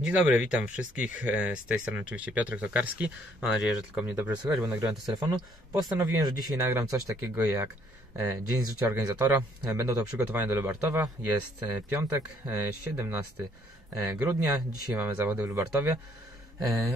Dzień dobry, witam wszystkich. E, Z tej strony oczywiście Piotrek Tokarski. Mam nadzieję, że tylko mnie dobrze słychać, bo nagrałem to z telefonu. Postanowiłem, że dzisiaj nagram coś takiego jak e, Dzień z życia organizatora. E, Będą to przygotowania do Lubartowa. Jest piątek, e, 17 e, grudnia. Dzisiaj mamy zawody w Lubartowie.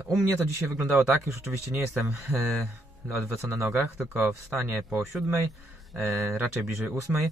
U mnie to dzisiaj wyglądało tak, już oczywiście nie jestem odwrócony na nogach, tylko w stanie po siódmej, raczej bliżej ósmej.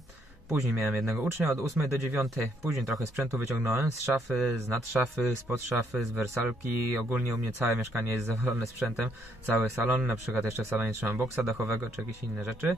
Później miałem jednego ucznia od 8 do 9. Później trochę sprzętu wyciągnąłem z szafy, z nadszafy, spod szafy, z wersalki. Ogólnie u mnie całe mieszkanie jest zawalone sprzętem. Cały salon, na przykład jeszcze w salonie trzymam boksa dachowego czy jakieś inne rzeczy.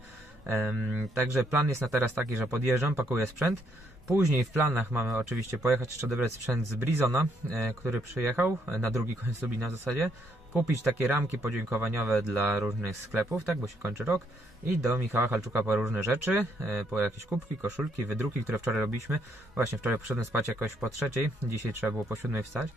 Także plan jest na teraz taki, że podjeżdżam, pakuję sprzęt. Później w planach mamy oczywiście pojechać jeszcze odebrać sprzęt z Brizona, e, który przyjechał e, na drugi koniec Lublina w zasadzie. Kupić takie ramki podziękowaniowe dla różnych sklepów, tak, bo się kończy rok. I do Michała Halczuka po różne rzeczy, e, po jakieś kubki, koszulki, wydruki, które wczoraj robiliśmy. Właśnie wczoraj poszedłem spać jakoś po trzeciej, dzisiaj trzeba było po siódmej wstać.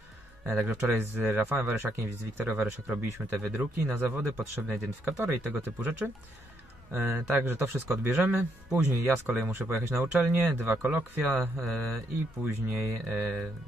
E, Także wczoraj z Rafałem Wareszakiem i z Wiktorią Wareszak robiliśmy te wydruki na zawody, potrzebne identyfikatory i tego typu rzeczy. E, Także to wszystko odbierzemy. Później ja z kolei muszę pojechać na uczelnię, dwa kolokwia i później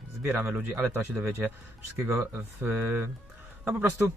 zbieramy ludzi, ale to się dowiecie wszystkiego w, no po prostu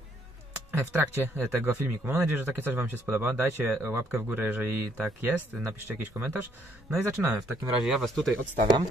w trakcie tego filmiku. Mam nadzieję, że takie coś Wam się spodoba. Dajcie łapkę w górę, jeżeli tak jest. Napiszcie jakiś komentarz. No i zaczynamy. W takim razie ja Was tutaj odstawiam.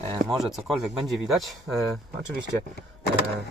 E, może cokolwiek będzie widać. E, oczywiście e,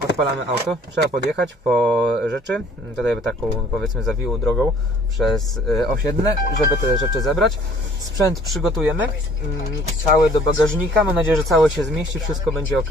odpalamy auto. Trzeba podjechać po rzeczy. Tutaj taką powiedzmy zawiłą drogą przez e, osiedle, żeby te rzeczy zebrać. Sprzęt przygotujemy. Mm, Cały do bagażnika. Mam nadzieję, że całe się zmieści. Wszystko będzie ok.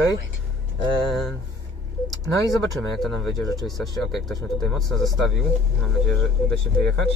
No i zobaczymy, jak to nam wyjdzie w rzeczywistości. Ok, ktoś mnie tutaj mocno zostawił. Mam nadzieję, że uda się wyjechać.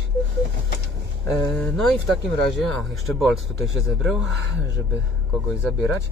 E, No i w takim razie, o, jeszcze Bolt tutaj się zebrał, żeby kogoś zabierać.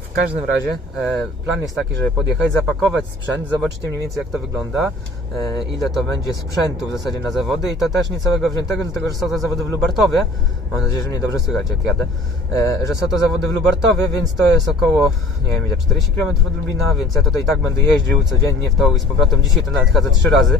W każdym razie e, plan jest taki, żeby podjechać, zapakować sprzęt, zobaczycie mniej więcej jak to wygląda, e, ile to będzie sprzętu w zasadzie na zawody i to też nie całego wziętego, dlatego że są to zawody w Lubartowie. Mam nadzieję, że mnie dobrze słychać jak jadę. E, Że są to zawody w Lubartowie, więc to jest około, nie wiem ile, 40 km od Lublina, więc ja tutaj tak będę jeździł codziennie w tą i z powrotem. Dzisiaj to nawet chodzę trzy razy,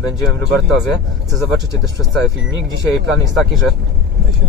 będziemy w Lubartowie, co zobaczycie też przez cały filmik. Dzisiaj plan jest taki, że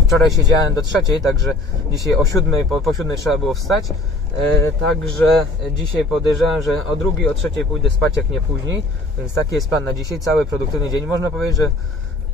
Wczoraj siedziałem do trzeciej, także dzisiaj o siódmej, po, po siódmej trzeba było wstać. E, także dzisiaj podejrzewam, że o drugiej, o trzeciej pójdę spać, jak nie później. Więc taki jest plan na dzisiaj, cały produktywny dzień. Można powiedzieć, że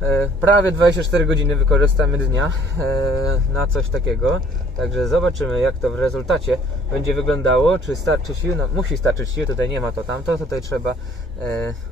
e, prawie 24 godziny wykorzystamy dnia e, na coś takiego. Także zobaczymy, jak to w rezultacie będzie wyglądało. Czy starczy sił? No, musi starczyć sił, tutaj nie ma to tamto. Tutaj trzeba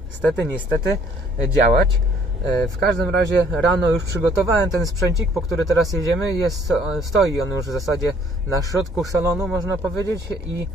stety, niestety działać. E, W każdym razie rano już przygotowałem ten sprzęcik, po który teraz jedziemy. Jest, on stoi on już w zasadzie na środku salonu, można powiedzieć, i,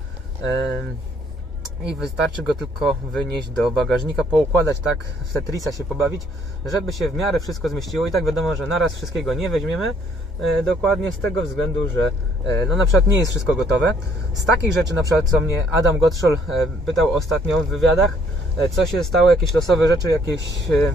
i wystarczy go tylko wynieść do bagażnika, poukładać tak, w Tetrisa się pobawić, żeby się w miarę wszystko zmieściło. I tak wiadomo, że naraz wszystkiego nie weźmiemy, e, dokładnie z tego względu, że e, no na przykład nie jest wszystko gotowe. Z takich rzeczy na przykład, co mnie Adam Gottschall e, pytał ostatnio w wywiadach, e, co się stało, jakieś losowe rzeczy, jakieś e,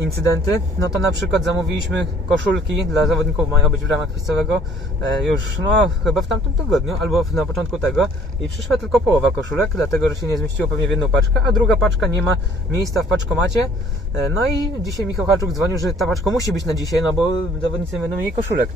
incydenty, no to na przykład zamówiliśmy koszulki dla zawodników, mają być w ramach miejscowego e, już no chyba w tamtym tygodniu, albo na początku tego i przyszła tylko połowa koszulek, dlatego że się nie zmieściło pewnie w jedną paczkę, a druga paczka nie ma miejsca w paczkomacie. E, No i dzisiaj Michał Halczuk dzwonił, że ta paczka musi być na dzisiaj, no bo zawodnicy nie będą mieli koszulek.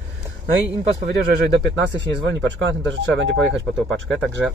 No i Impost powiedział, że jeżeli do 15 się nie zwolni paczkomat, no to że trzeba będzie pojechać po tą paczkę, także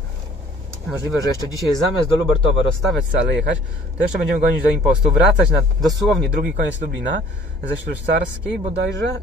Możliwe, że jeszcze dzisiaj zamiast do Lubartowa rozstawiać salę jechać, to jeszcze będziemy gonić do impostu, wracać na dosłownie drugi koniec Lublina ze Ślusarskiej bodajże,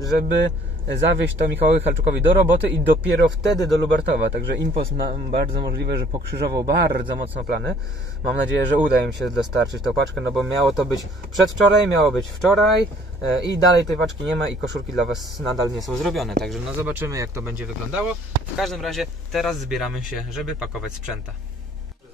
yy, żeby zawieźć to Michałowi Halczukowi do roboty i dopiero wtedy do Lubartowa. Także impost ma, bardzo możliwe, że pokrzyżował bardzo mocno plany. Mam nadzieję, że uda im się dostarczyć tą paczkę, no bo miało to być przedwczoraj, miało być wczoraj yy, i dalej tej paczki nie ma i koszulki dla Was nadal nie są zrobione. Także no zobaczymy jak to będzie wyglądało. W każdym razie teraz zbieramy się, żeby pakować sprzęta.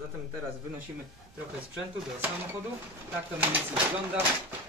Zatem teraz wynosimy trochę sprzętu do samochodu. Tak to mniej więcej wygląda.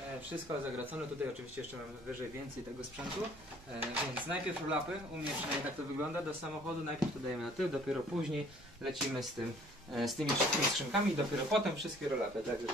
E, wszystko zagracone. Tutaj oczywiście jeszcze mamy wyżej więcej tego sprzętu. E, więc najpierw lapy, u mnie tak to wygląda, do samochodu. Najpierw to dajemy na tył, dopiero później lecimy z, tym, e, z tymi wszystkimi skrzynkami, dopiero potem wszystkie rolapy. Także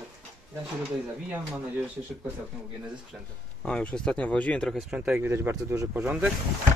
ja się tutaj zawijam. Mam nadzieję, że się szybko całkiem uwienę ze sprzętem. O, już ostatnio woziłem trochę sprzęta, jak widać bardzo duży porządek.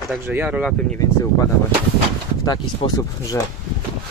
Także ja rolapy mniej więcej układam właśnie w taki sposób, że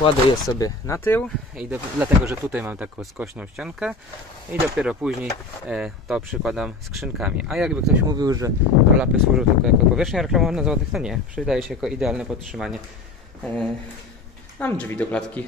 kładę je sobie na tył i do, dlatego, że tutaj mam taką skośną ściankę i dopiero później e, to przykładam skrzynkami. A jakby ktoś mówił, że rolapy służą tylko jako powierzchnia reklamowa na zawodach, to nie. Przydaje się jako idealne podtrzymanie e, mam drzwi do klatki.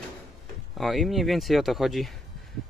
O i mniej więcej o to chodzi,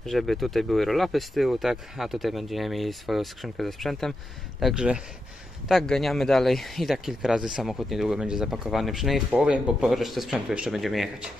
żeby tutaj były rolapy z tyłu, tak, a tutaj będziemy mieli swoją skrzynkę ze sprzętem. Także tak ganiamy dalej i tak kilka razy samochód niedługo będzie zapakowany, przynajmniej w połowie, bo po resztę sprzętu jeszcze będziemy jechać.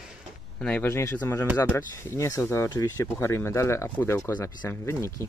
Najważniejsze co możemy zabrać i nie są to oczywiście puchary i medale, a pudełko z napisem wyniki.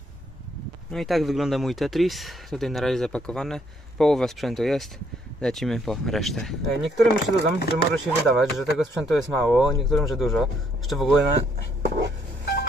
No i tak wygląda mój Tetris, tutaj na razie zapakowany, połowa sprzętu jest, lecimy po resztę. Niektórym jeszcze dodam, że może się wydawać, że tego sprzętu jest mało, niektórym, że dużo. Jeszcze w ogóle na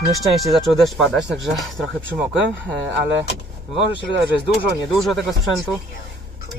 nieszczęście zaczął deszcz padać, także trochę przymokłem, e, ale może się wydawać, że jest dużo, niedużo tego sprzętu.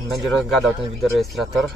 Będzie rozgadał ten wideorejestrator.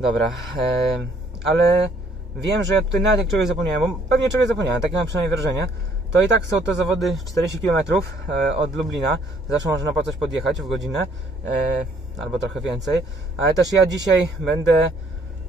Dobra, e, ale wiem, że ja tutaj nawet jak czegoś zapomniałem, bo pewnie czegoś zapomniałem, takie mam przynajmniej wrażenie, to i tak są to zawody 40 km e, od Lublina. Zawsze można po coś podjechać w godzinę, e, albo trochę więcej. Ale też ja dzisiaj będę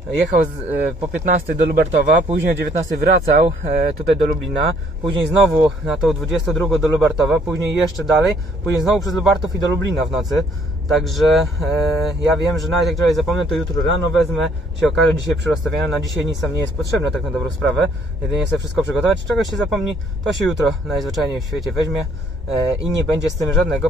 jechał z, e, po 15 do Lubartowa, później o 19 wracał tutaj do Lublina, później znowu na tą 22 do Lubartowa, później jeszcze dalej, później znowu przez Lubartów i do Lublina w nocy. Także e, ja wiem, że nawet jak czegoś zapomnę, to jutro rano wezmę, się okaże dzisiaj przy rozstawianiu, na dzisiaj nic tam nie jest potrzebne, tak na dobrą sprawę. Jedynie sobie wszystko przygotować, czegoś się zapomni, to się jutro najzwyczajniej w świecie weźmie e, i nie będzie z tym żadnego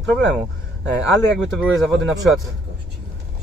problemu. E, ale jakby to były zawody na przykład...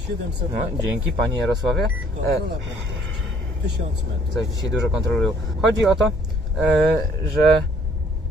700 No, metrów. dzięki Panie Jarosławie. E, Kontrola prędkości. 1000 metrów. coś dzisiaj dużo kontrolują. Chodzi o to, e, że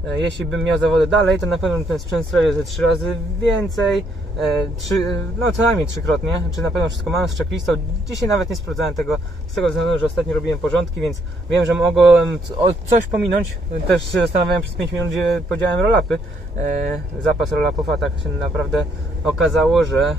e, jeśli bym miał zawody dalej, to na pewno ten sprzęt stroju ze trzy razy więcej, e, trzy, no co najmniej trzykrotnie, czy na pewno wszystko mam z checklistą. Dzisiaj nawet nie sprawdzałem tego, z tego względu, że ostatnio robiłem porządki, więc wiem, że mogłem coś pominąć. Też się zastanawiałem przez 5 minut, gdzie podziałem rolapy. E, zapas rolapów, a tak się naprawdę okazało, że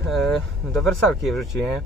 e, do wersalki je wrzuciłem,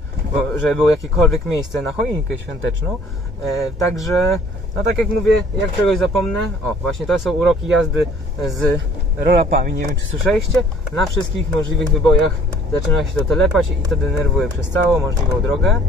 żeby było jakiekolwiek miejsce na choinkę świąteczną. E, także, no tak jak mówię, jak czegoś zapomnę, o właśnie to są uroki jazdy z rolapami, nie wiem czy słyszeliście, na wszystkich możliwych wybojach zaczyna się to telepać i to denerwuje przez całą możliwą drogę.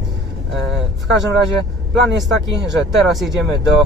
W każdym razie plan jest taki, że teraz jedziemy do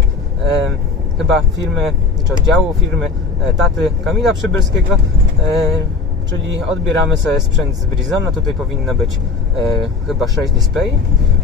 chyba firmy, czy oddziału firmy e, taty Kamila Przybylskiego, e, czyli odbieramy sobie sprzęt z Brizona. Tutaj powinno być e, chyba 6 display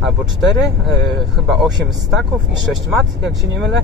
albo 4, e, chyba 8 staków i 6 mat, jak się nie mylę,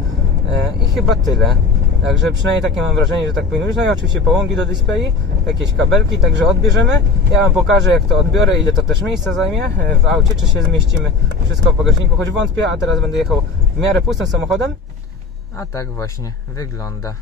i chyba tyle. Także przynajmniej takie mam wrażenie, że tak powinno być. No i oczywiście połągi do displayi, jakieś kabelki, także odbierzemy. Ja Wam pokażę jak to odbiorę, ile to też miejsca zajmie w aucie, czy się zmieścimy wszystko w bagażniku, choć wątpię, a teraz będę jechał w miarę pustym samochodem. A tak właśnie wygląda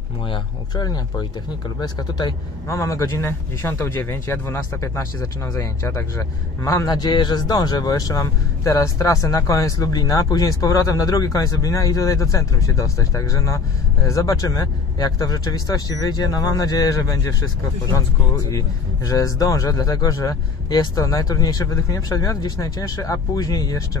moja uczelnia, Politechnika Lubelska. Tutaj no, mamy godzinę 10.09, ja 12.15 zaczynam zajęcia, także mam nadzieję, że zdążę, bo jeszcze mam teraz trasę na koniec Lublina, później z powrotem na drugi koniec Lublina i tutaj do centrum się dostać, także no e, zobaczymy jak to w rzeczywistości wyjdzie. No mam nadzieję, że będzie wszystko w porządku i że zdążę, dlatego że jest to najtrudniejszy według mnie przedmiot, gdzieś najcięższy, a później jeszcze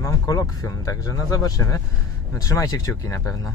mam kolokwium, także no zobaczymy. No, trzymajcie kciuki na pewno.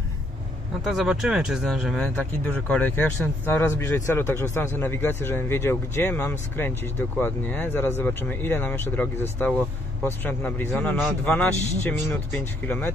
No to zobaczymy, czy zdążymy. Taki duży korek. Ja już jestem coraz bliżej celu, także ustawiam sobie nawigację, żebym wiedział, gdzie mam skręcić dokładnie. Zaraz zobaczymy, ile nam jeszcze drogi zostało po sprzęt na Brizona. No 12 minut 5 km.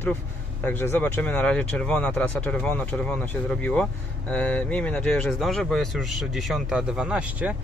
Także zobaczymy. Na razie czerwona trasa, czerwono, czerwono się zrobiło. E, miejmy nadzieję, że zdążę, bo jest już 10.12 e,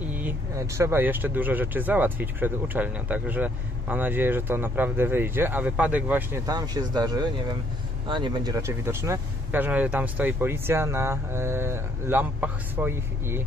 i e, trzeba jeszcze dużo rzeczy załatwić przed uczelnią. Także mam nadzieję, że to naprawdę wyjdzie. A wypadek właśnie tam się zdarzy. Nie wiem, a nie będzie raczej widoczny. W każdym razie tam stoi policja na e, lampach swoich i e,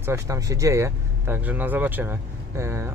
coś tam się dzieje. Także no zobaczymy.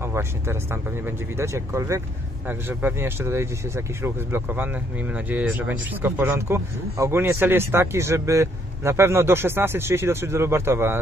O właśnie, teraz tam pewnie będzie widać jakkolwiek. Także pewnie jeszcze tutaj gdzieś jest jakiś ruch zblokowany. Miejmy nadzieję, że będzie wszystko w porządku. Ogólnie cel jest taki, żeby na pewno do 16.30 dotrzeć do Lubartowa.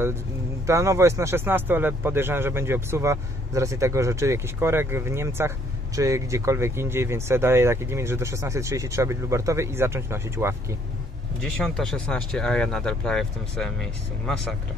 Planowo jest na 16, ale podejrzewam, że będzie obsuwa z racji tego, że czy jakiś korek w Niemcach, czy gdziekolwiek indziej, więc daje taki limit, że do 16.30 trzeba być w Lubartowie i zacząć nosić ławki. 10.16, a ja nadal plaję w tym samym miejscu. Masakra.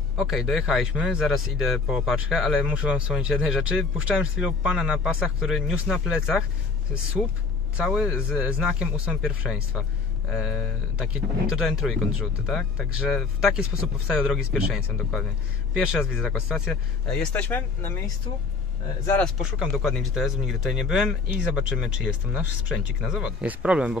Okej, dojechaliśmy, zaraz idę po opaczkę, ale muszę wam wspomnieć jednej rzeczy. Puszczałem przed chwilą pana na pasach, który niósł na plecach słup cały z znakiem ósmym pierwszeństwa. E, taki ten trójkąt żółty, tak? Także w taki sposób powstają drogi z pierwszeństwem dokładnie. Pierwszy raz widzę taką sytuację. E, jesteśmy na miejscu. E, zaraz poszukam dokładnie gdzie to jest, nigdy tutaj nie byłem i zobaczymy czy jest tam nasz sprzęcik na zawody. Jest problem, bo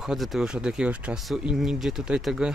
chodzę tu już od jakiegoś czasu i nigdzie tutaj tego...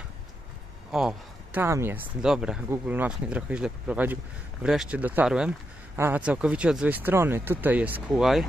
O, tam jest, dobra, Google Maps mnie trochę źle poprowadził. Wreszcie dotarłem. A, całkowicie od złej strony. Tutaj jest Kułaj.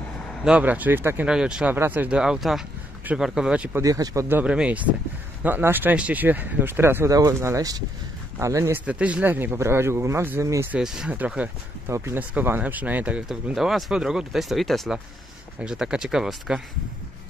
Dobra, czyli w takim razie trzeba wracać do auta przyparkować i podjechać pod dobre miejsce. No, na szczęście się już teraz udało znaleźć, ale niestety źle mnie poprowadził Google Maps. W złym miejscu jest trochę to opineskowane, przynajmniej tak jak to wyglądało, a swoją drogą tutaj stoi Tesla. Także taka ciekawostka.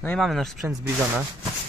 No i mamy nasz sprzęt zbliżony.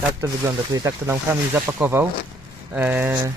Tak to wygląda. Tutaj tak to nam Kamil zapakował. Eee,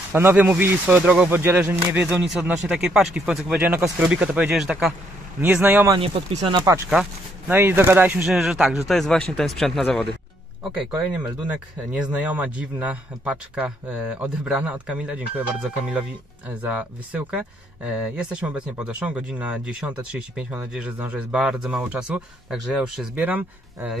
panowie mówili swoją drogą w oddziale, że nie wiedzą nic odnośnie takiej paczki. W końcu powiedziałem na Koskrobika, to powiedzieli, że taka nieznajoma, niepodpisana paczka. No i dogadaliśmy się, że tak, że to jest właśnie ten sprzęt na zawody. Ok, kolejny meldunek. Nieznajoma, dziwna paczka e, odebrana od Kamila. Dziękuję bardzo Kamilowi za wysyłkę. E, jesteśmy obecnie pod Oszą, godzina 10.35. Mam nadzieję, że zdążę. Jest bardzo mało czasu, także ja już się zbieram. E,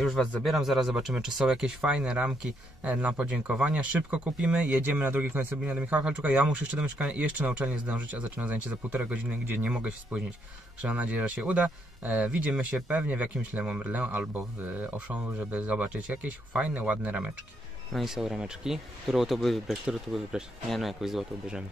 już Was zabieram. Zaraz zobaczymy, czy są jakieś fajne ramki e, na podziękowania. Szybko kupimy. Jedziemy na drugi koniec Lublina do Michała Halczuka. Ja muszę jeszcze do mieszkania i jeszcze na uczelnię zdążyć, a zaczynam zajęcie za półtorej godziny, gdzie nie mogę się spóźnić. Także mam nadzieję, że się uda. Widzimy się pewnie w jakimś Le albo w Auchan, żeby zobaczyć jakieś fajne, ładne rameczki. No i są rameczki. Którą to by wybrać? Którą to by wybrać? Nie no, jakąś złotą bierzemy.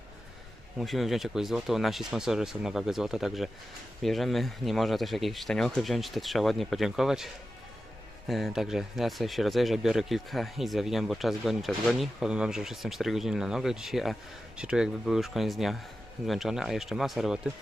Musimy wziąć jakąś złotą. Nasi sponsorzy są na wagę złota, także bierzemy. Nie można też jakiejś taniochy wziąć, to trzeba ładnie podziękować. E, Także ja sobie się rozejrzę, biorę kilka i zawijam, bo czas goni, czas goni. Powiem Wam, że już jestem 4 godziny na nogach dzisiaj, a się czuję jakby był już koniec dnia zmęczony, a jeszcze masa roboty.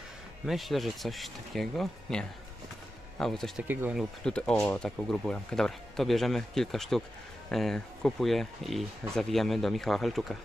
Myślę, że coś takiego, nie, albo coś takiego lub tutaj, o taką grubą ramkę. Dobra, to bierzemy kilka sztuk, e, kupuję i zawijamy do Michała Halczuka.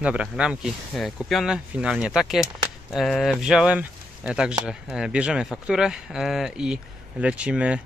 Dobra, ramki e, kupione, finalnie takie e, wziąłem, e, także bierzemy fakturę i lecimy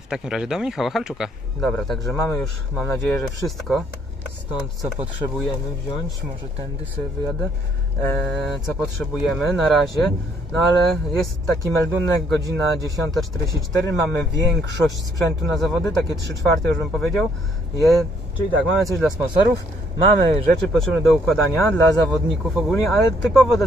w takim razie do Michała Halczuka. Dobra, także mamy już, mam nadzieję, że wszystko stąd co potrzebujemy wziąć, może tędy sobie wyjadę, e, co potrzebujemy? Na razie, no ale jest taki meldunek, godzina 10.44, mamy większość sprzętu na zawody, takie 3 czwarte już bym powiedział, Je, czyli tak, mamy coś dla sponsorów, mamy rzeczy potrzebne do układania dla zawodników ogólnie, ale typowo dla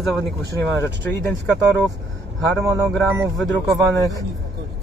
zawodników jeszcze nie mamy rzeczy, czyli identyfikatorów, harmonogramów wydrukowanych,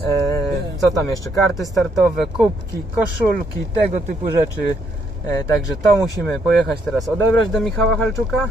E, co tam jeszcze? Karty startowe, kubki, koszulki, tego typu rzeczy. E, także to musimy pojechać teraz odebrać do Michała Halczuka.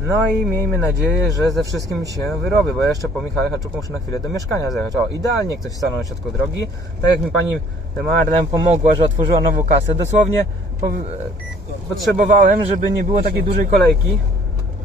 No i miejmy nadzieję, że ze wszystkim się wyrobię, bo ja jeszcze po Michale Halczuku muszę na chwilę do mieszkania zjechać. O, idealnie ktoś stanął na środku drogi. Tak jak mi pani Marlem pomogła, że otworzyła nową kasę. Dosłownie po, e, potrzebowałem, żeby nie było takiej dużej kolejki.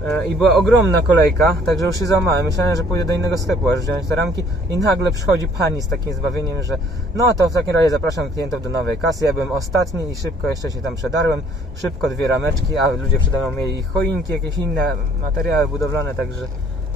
E, i była ogromna kolejka, także już się załamałem. Myślałem, że pójdę do innego sklepu, aż wziąć te ramki i nagle przychodzi pani z takim zbawieniem, że no to w takim razie zapraszam klientów do nowej kasy. Ja byłem ostatni i szybko jeszcze się tam przedarłem. Szybko dwie rameczki, a ludzie przede mną mieli choinki, jakieś inne materiały budowlane, także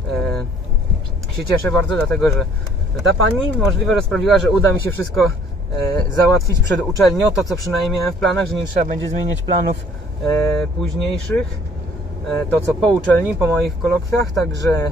e, się cieszę bardzo, dlatego że ta pani możliwe, że sprawiła, że uda mi się wszystko e, załatwić przed uczelnią, to co przynajmniej miałem w planach, że nie trzeba będzie zmieniać planów późniejszych to co po uczelni, po moich kolokwiach, także e,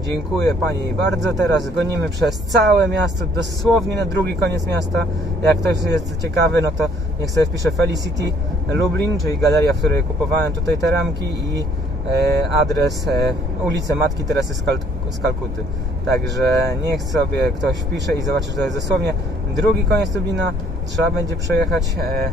dziękuję Pani bardzo. Teraz gonimy przez całe miasto, dosłownie na drugi koniec miasta. Jak ktoś jest ciekawy, no to niech sobie wpisze Felicity Lublin, czyli galeria, w której kupowałem tutaj te ramki i e, adres e, ulicy Matki Teresy z, z Kalkuty. Także niech sobie ktoś wpisze i zobaczy, że to jest dosłownie drugi koniec Lublina. Trzeba będzie przejechać e,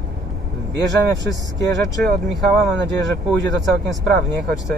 Bierzemy wszystkie rzeczy od Michała. Mam nadzieję, że pójdzie to całkiem sprawnie, choć to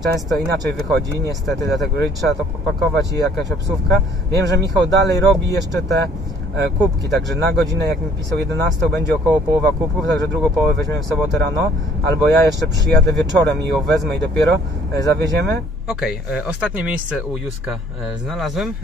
często inaczej wychodzi, niestety, dlatego że trzeba to popakować i jakaś obsówka. Wiem, że Michał dalej robi jeszcze te e, kubki, także na godzinę, jak mi pisał 11, będzie około połowa kubków, także drugą połowę weźmiemy w sobotę rano, albo ja jeszcze przyjadę wieczorem i ją wezmę i dopiero e, zawieziemy. Okej, okay, ostatnie miejsce u Juska e, znalazłem.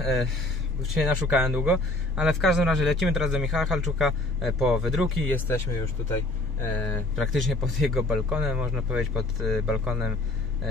Już się naszukałem długo, ale w każdym razie lecimy teraz do Michała Halczuka e, po wydruki. Jesteśmy już tutaj e, praktycznie pod jego balkonem, można powiedzieć pod e, balkonem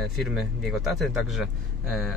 firmy jego taty, także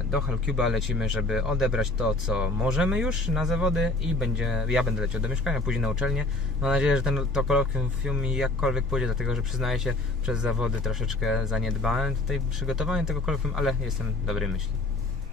do Halcuba lecimy, żeby odebrać to, co możemy już na zawody i będzie, ja będę leciał do mieszkania, później na uczelnię. Mam nadzieję, że ten, to kolokwium mi jakkolwiek pójdzie, dlatego że przyznaję się, przez zawody troszeczkę zaniedbałem tutaj przygotowanie tego kolokwium, ale jestem dobrej myśli.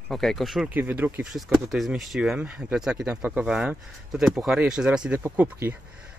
Ok, koszulki, wydruki, wszystko tutaj zmieściłem. Plecaki tam wpakowałem. Tutaj puchary, jeszcze zaraz idę po kubki.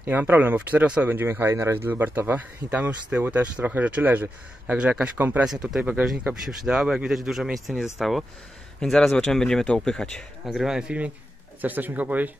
I mam problem, bo w cztery osoby będziemy jechali na razie do Lubartowa i tam już z tyłu też trochę rzeczy leży. Także jakaś kompresja tutaj bagażnika by się przydała, bo jak widać dużo miejsca nie zostało. Więc zaraz zobaczymy, będziemy to upychać. Nagrywamy filmik. Chcesz coś mi opowiedzieć?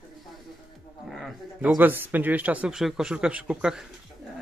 Długo spędziłeś czasu przy koszulkach, przy kubkach?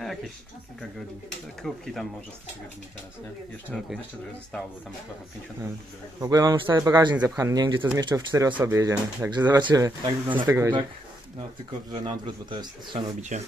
Jakieś kilka godzin. Kubki tam może z 3 godziny teraz, nie? Jeszcze, Okej. jeszcze trochę zostało, bo tam chyba 50 Hmm. kubków było. W ogóle mam już cały bagażnik zapchany, nie wiem gdzie to zmieszczę, w cztery osoby jedziemy. Także zobaczymy. Tak Co z tego kubek, będzie? no tylko, że na odwrót, bo to jest strzanobicie.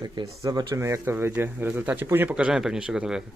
Tak jest. Zobaczymy jak to wyjdzie w rezultacie. Później pokażemy pewnie czego to wyjdzie.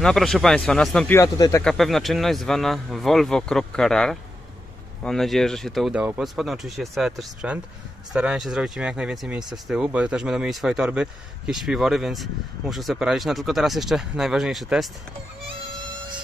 No proszę Państwa, nastąpiła tutaj taka pewna czynność zwana volvo.rar. Mam nadzieję, że się to udało. Pod spodem oczywiście jest cały też sprzęt. Starałem się zrobić im jak najwięcej miejsca z tyłu, bo też będą mieli swoje torby, jakieś śpiwory, więc muszę sobie poradzić. No tylko teraz jeszcze najważniejszy test.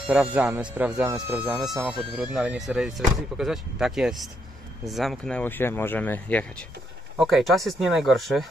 Sprawdzamy, sprawdzamy, sprawdzamy. Samochód brudny, ale nie chcę rejestracji pokazać. Tak jest. Zamknęło się, możemy jechać. Ok, czas jest nie najgorszy.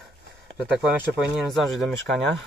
Że tak powiem, jeszcze powinienem zdążyć do mieszkania.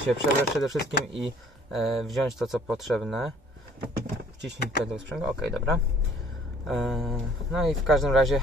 E, się przebrać przede wszystkim i e, wziąć to, co potrzebne. Wciśnij do sprzęgła. Ok, dobra. E, no i w każdym razie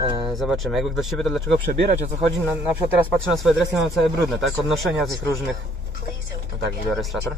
e, zobaczymy. Jakby do siebie to dlaczego przebierać, o co chodzi? Na, na przykład teraz patrzę na swoje dresy, mam całe brudne, tak? Odnoszenia tych różnych... No tak, wideorejestrator.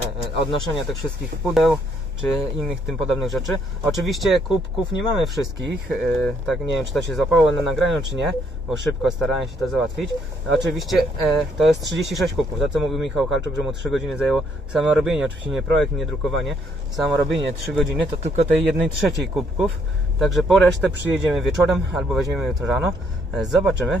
E, e, odnoszenia tych wszystkich pudeł czy innych tym podobnych rzeczy. Oczywiście kubków nie mamy wszystkich, e, tak nie wiem czy to się złapało na nagraniu czy nie, bo szybko starałem się to załatwić. Oczywiście e, to jest 36 kubków, za co mówił Michał Halczuk, że mu 3 godziny zajęło samo robienie, oczywiście nie projekt, nie drukowanie, samo robienie 3 godziny to tylko tej 1 trzeciej kubków, także po resztę przyjedziemy wieczorem albo weźmiemy jutro rano, E, zobaczymy.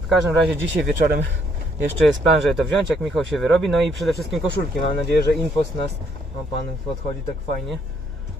W każdym razie dzisiaj wieczorem jeszcze jest plan, żeby to wziąć, jak Michał się wyrobi. No i przede wszystkim koszulki. Mam nadzieję, że Impost nas, o pan podchodzi tak fajnie,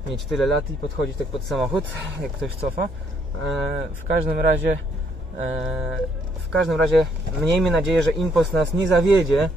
mieć tyle lat i podchodzi tak pod samochód, jak ktoś cofa. E, w każdym razie, e, w każdym razie miejmy nadzieję, że Impost nas nie zawiedzie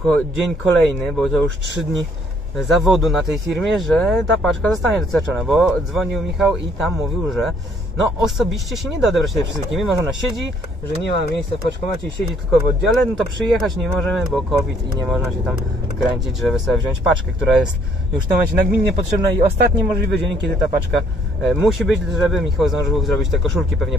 ko dzień kolejny, bo to już 3 dni zawodu na tej firmie, że ta paczka zostanie dostarczona, bo dzwonił Michał i tam mówił, że no osobiście się nie da odebrać tej przesyłki, mimo że ona siedzi, że nie ma miejsca w paczkomacie i siedzi tylko w oddziale, no to przyjechać nie możemy, bo COVID i nie można się tam kręcić, żeby sobie wziąć paczkę, która jest już w tym momencie nagminnie potrzebna i ostatni możliwy dzień, kiedy ta paczka e, musi być, żeby Michał zdążył zrobić te koszulki pewnie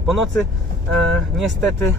po nocy, e, niestety,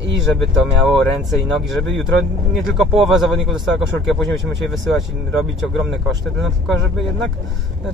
i żeby to miało ręce i nogi, żeby jutro nie tylko połowa zawodników dostała koszulkę, a później będziemy musieli wysyłać i robić ogromne koszty, no tylko żeby jednak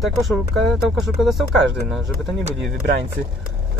tę koszulkę, tą koszulkę dostał każdy, no, żeby to nie byli wybrańcy.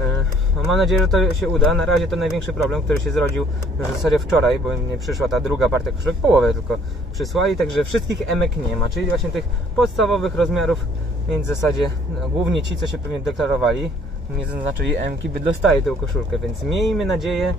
E, No, mam nadzieję, że to się uda. Na razie to największy problem, który się zrodził już w zasadzie wczoraj, bo nie przyszła ta druga partia koszulek, połowę tylko przysłali, także wszystkich emek nie ma, czyli właśnie tych podstawowych rozmiarów, więc w zasadzie no, głównie ci, co się pewnie deklarowali, nie zaznaczyli emki, by dostali tę koszulkę, więc miejmy nadzieję,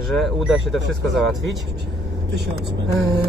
że uda się to wszystko załatwić.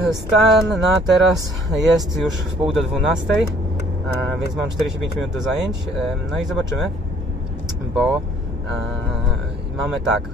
E, Stan na teraz jest już w pół do 12, e, więc mam 45 minut do zajęć. E, No i zobaczymy, bo mamy tak.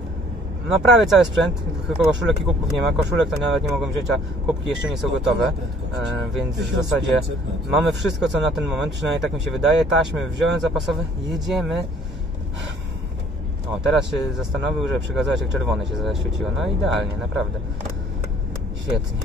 No prawie cały sprzęt, tylko koszulek i kubków nie ma. Koszulek to nawet nie mogą wziąć, a kubki jeszcze nie są gotowe. Więc w zasadzie mamy wszystko co na ten moment, przynajmniej tak mi się wydaje. Taśmy wziąłem zapasowe, jedziemy. O, teraz się zastanowił, że przygazałek czerwony się zaświeciło. No idealnie, naprawdę. Świetnie.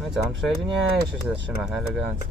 No i co, on przejedzie? Nie, jeszcze się zatrzyma, elegancko.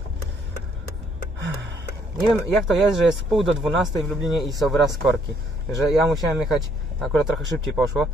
Nie wiem jak to jest, że jest pół do 12 w Lublinie i są wraz korki. Że ja musiałem jechać, akurat trochę szybciej poszło,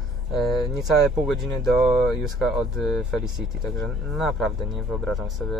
niecałe pół godziny do Juska od e, Felicity, także naprawdę nie wyobrażam sobie,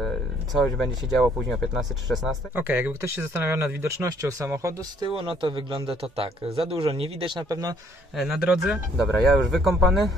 coś będzie się działo później o 15 czy 16. Ok, jakby ktoś się zastanawiał nad widocznością samochodu z tyłu, no to wygląda to tak. Za dużo nie widać na pewno e, na drodze. Dobra, ja już wykąpany,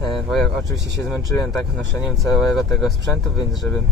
e, bo ja oczywiście się zmęczyłem tak noszeniem całego tego sprzętu, więc żebym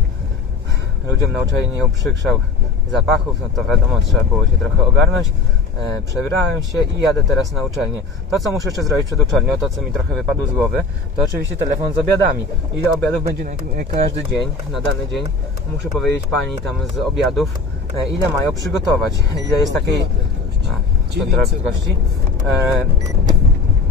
ludziom na uczelni nie uprzykrzał zapachów, no to wiadomo, trzeba było się trochę ogarnąć. E, przebrałem się i jadę teraz na uczelnię. To, co muszę jeszcze zrobić przed uczelnią, to, co mi trochę wypadło z głowy, to oczywiście telefon z obiadami. Ile obiadów będzie na każdy dzień, na dany dzień? Muszę powiedzieć pani tam z obiadów, e, ile mają przygotować. Ile jest takiej... A, kontrola prędkości. E,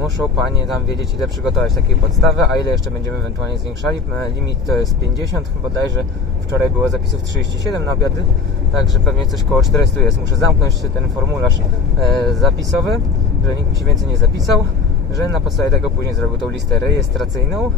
muszą panie tam wiedzieć ile przygotować takiej podstawy, a ile jeszcze będziemy ewentualnie zwiększali. E, Limit to jest 50, bodajże wczoraj było zapisów 37 na obiady, także pewnie coś koło 400 jest. Muszę zamknąć ten formularz e, zapisowy, żeby nikt mi się więcej nie zapisał, że na podstawie tego później zrobił tą listę rejestracyjną.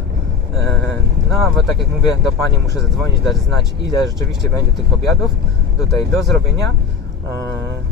E, No, bo tak jak mówię, do pani muszę zadzwonić, dać znać ile rzeczywiście będzie tych obiadów tutaj do zrobienia.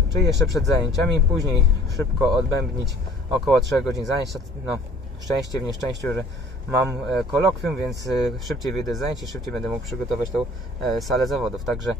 Czyli jeszcze przed zajęciami, później szybko odbębnić około 3 godzin zajęć. No, szczęście w nieszczęściu, że mam e, kolokwium, więc e, szybciej wyjdę z zajęć i szybciej będę mógł przygotować tą e, salę zawodów. Także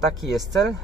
taki jest cel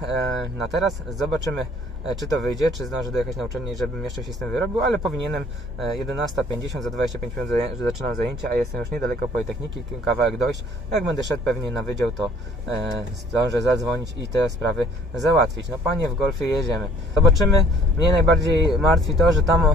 na teraz. Zobaczymy czy to wyjdzie, czy zdążę dojechać na uczelnię, i żebym jeszcze się z tym wyrobił, ale powinienem e, 11.50 za 25 minut zaczynam zajęcia, a jestem już niedaleko Politechniki, kawałek dojść. Jak będę szedł pewnie na wydział, to e, zdążę zadzwonić i te sprawy załatwić. No panie, w golfie jedziemy. Zobaczymy. Mnie najbardziej martwi to, że tam e,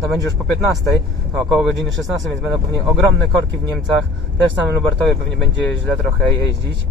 to będzie już po 15, około godziny 16, więc będą pewnie ogromne korki w Niemcach. Też w samym Lubartowie pewnie będzie źle trochę jeździć, e,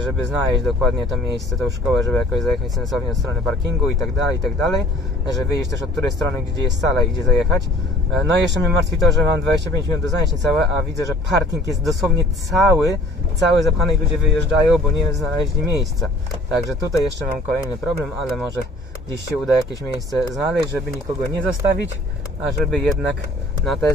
żeby znaleźć dokładnie to miejsce, tą szkołę, żeby jakoś zajechać sensownie od strony parkingu i tak dalej, i tak dalej. E, Żeby wiedzieć też od której strony, gdzie jest sala i gdzie zajechać. E, No i jeszcze mnie martwi to, że mam 25 minut do zajęć niecałe, a widzę, że parking jest dosłownie cały, cały zapchany i ludzie wyjeżdżają, bo nie znaleźli miejsca. Także tutaj jeszcze mam kolejny problem, ale może gdzieś się uda jakieś miejsce znaleźć, żeby nikogo nie zostawić, a żeby jednak na te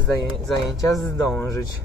zaję- zajęcia zdążyć.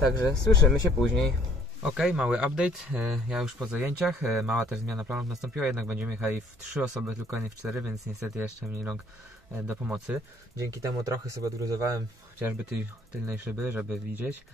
Także słyszymy się później. Ok, mały update. E, Ja już po zajęciach. E, Mała też zmiana planów nastąpiła, jednak będziemy jechali w trzy osoby, tylko nie w cztery, więc niestety jeszcze mniej rąk e, do pomocy. Dzięki temu trochę sobie odgruzowałem chociażby tej tylnej szyby, żeby widzieć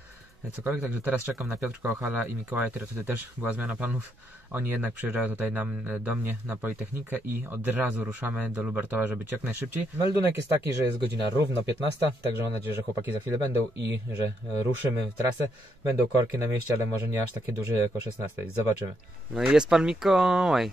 cokolwiek. Także teraz czekam na Piotrka Ochala i Mikołaja, która wtedy też była zmiana planów. Oni jednak przyjeżdżają tutaj nam, e, do mnie na Politechnikę i od razu ruszamy do Lubartowa, żeby być jak najszybciej. Meldunek jest taki, że jest godzina równo 15, także mam nadzieję, że chłopaki za chwilę będą i że e, ruszymy w trasę. Będą korki na mieście, ale może nie aż takie duże jak o 16. Zobaczymy. No i jest pan Mikołaj.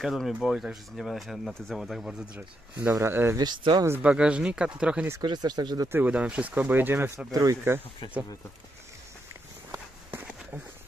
Gardło mnie boli, także nie będę się na tych zawodach bardzo drzeć. Dobra, e, wiesz co? Z bagażnika to trochę nie skorzystasz, także do tyłu damy wszystko, bo jedziemy w trójkę. Co?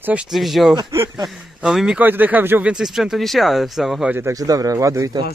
Coś ty wziął. No mi Mikołaj tutaj chyba wziął więcej sprzętu niż ja w samochodzie, także dobra, ładuj to.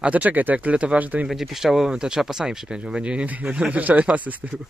A to czekaj, to jak tyle to waży, to mi będzie piszczało, to trzeba pasami przypiąć, bo będzie piszczały pasy z tyłu.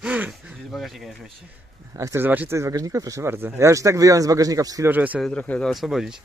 Gdzieś bagażnika nie zmieści. A chcesz zobaczyć co jest w bagażniku? Proszę bardzo. Ja już tak wyjąłem z bagażnika przed chwilą, żeby sobie trochę to oswobodzić.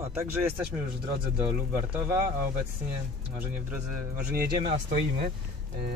O, także jesteśmy już w drodze do Lubartowa, a obecnie może nie w drodze, może nie jedziemy, a stoimy.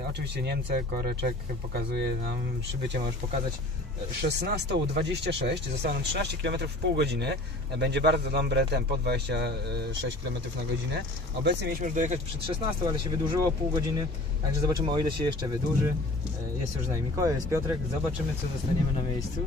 E, oczywiście Niemce, koreczek pokazuje nam, przybycie możesz pokazać e, 16.26, zostało nam 13 km w pół godziny, E, będzie bardzo dobre tempo, 26 km na godzinę. Obecnie mieliśmy już dojechać przed 16, ale się wydłużyło pół godziny, także zobaczymy o ile się jeszcze wydłuży. E, Jest już z nami Mikołaj, jest Piotrek, zobaczymy co dostaniemy na miejscu.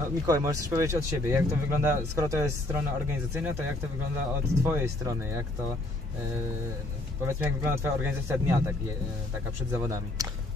No, Mikołaj, możesz coś powiedzieć od siebie, jak to wygląda, skoro to jest strona organizacyjna, to jak to wygląda od Twojej strony, jak to, e, powiedzmy jak wygląda Twoja organizacja dnia tak, e, taka przed zawodami.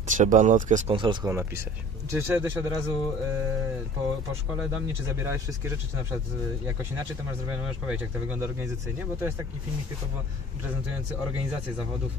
Trzeba notkę sponsorską napisać. Czy szedłeś od razu e, po, po szkole do mnie, czy zabierałeś wszystkie rzeczy, czy na przykład jakoś inaczej to masz zrobione, możesz powiedzieć jak to wygląda organizacyjnie, bo to jest taki filmik typowo prezentujący organizację zawodów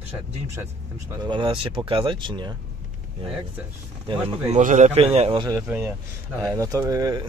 przed, dzień przed w tym przypadku. Ma nas się pokazać, czy nie? A jak chcesz. Nie, no, może lepiej kamerę. nie, może lepiej nie. E, no to... Y,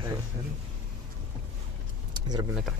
Zrobimy tak.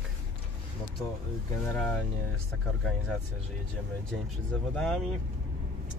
no to y, generalnie jest taka organizacja, że jedziemy dzień przed zawodami.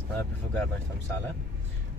Najpierw ogarnąć tam salę.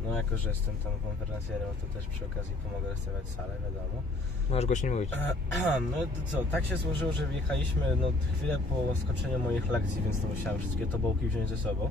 No jako, że jestem tam konferencjerem, to też przy okazji pomogę rozstawiać salę, wiadomo. Możesz głośniej mówić. No to co, tak się złożyło, że wjechaliśmy no, chwilę po skończeniu moich lekcji, więc to musiałem wszystkie tobołki wziąć ze sobą.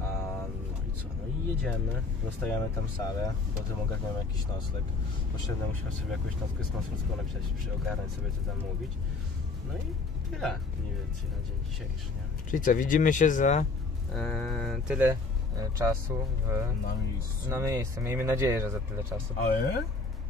A, no i co, no i jedziemy, rozstawiamy tam salę, potem ogarniamy jakiś nocleg. Potrzebne musiałem sobie jakąś notkę sponsorską napisać, przy ogarnąć sobie co tam mówić. No i tyle mniej więcej na dzień dzisiejszy, nie? Czyli co, widzimy się za e, tyle e, czasu w, Na miejscu. na miejscu. Miejmy nadzieję, że za tyle czasu. Ale?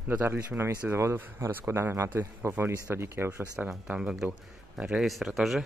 Dotarliśmy na miejsce zawodów, rozkładamy maty, powoli stoliki ja już rozstawiam. Tam będą rejestratorzy,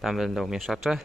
tam będą mieszacze.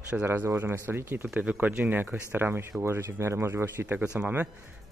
Jeszcze zaraz dołożymy stoliki. Tutaj wykładziny jakoś staramy się ułożyć w miarę możliwości tego, co mamy.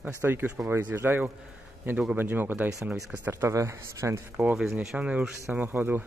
No, stoliki już powoli zjeżdżają. Niedługo będziemy układali stanowiska startowe. Sprzęt w połowie zniesiony już z samochodu.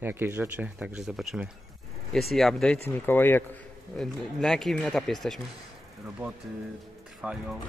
Jakieś rzeczy, także zobaczymy. Jest i update. Mikołaj, jak, na jakim etapie jesteśmy? Roboty trwają.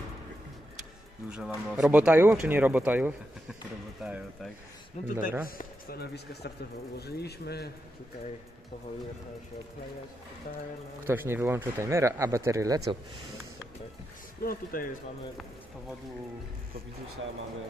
Duże mamy osób- Robotaju czy nie robotaju? Robotaju, tak. No tutaj Dobra. stanowisko startowe ułożyliśmy. Tutaj powoli zaczyna się odklejać. Tutaj, Ktoś nie wyłączył timera, a baterie lecą. no tutaj jest, mamy z powodu covidusa mamy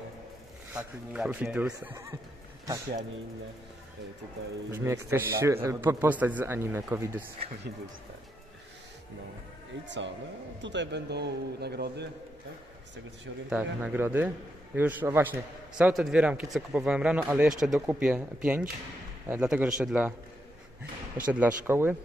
takie nijakie, Covidusa. takie, a nie inne. Y, Tutaj Brzmi jak jest jakaś dla e, po, zawodników. postać z anime Covidus. Covidus, tak. No. I co? No, tutaj będą nagrody, tak? Z tego co się orientuję. Tak, nagrody. Już, o właśnie, są te dwie ramki, co kupowałem rano, ale jeszcze dokupię pięć, e, dlatego że jeszcze dla, jeszcze dla szkoły,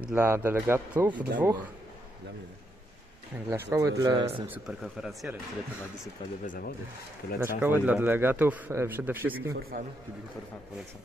dla delegatów Dla dwóch, mnie. Dla mnie. dla szkoły, To, dla, Jestem super konferencjerem, który prowadzi superowe zawody. dla Polecam szkoły, dla delegatów e, przede wszystkim. for fun. For fun, polecam.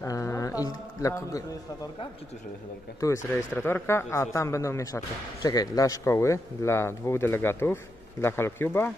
No. I E, I dla kogo... Tu jest latorka? Czy tu jest latorka? Tu jest rejestratorka, a tam będą mieszacze. Czekaj, dla szkoły, dla dwóch delegatów, dla Halcuba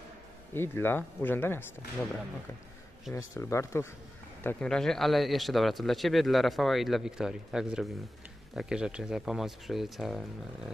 i dla Urzędu Miasta. Dobra, okej. Okay. Miasto Lubartów. W takim razie, ale jeszcze dobra, to dla Ciebie, dla Rafała i dla Wiktorii. Tak zrobimy. Takie rzeczy za pomoc przy całym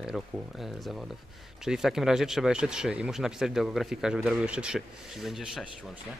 e, roku e, zawodów. Czyli w takim razie trzeba jeszcze trzy i muszę napisać do grafika, żeby dorobił jeszcze trzy. Czyli będzie 6 łącznie?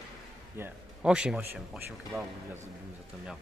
Nie, Osiem. 8. 8 chyba bym ja bym za to miał.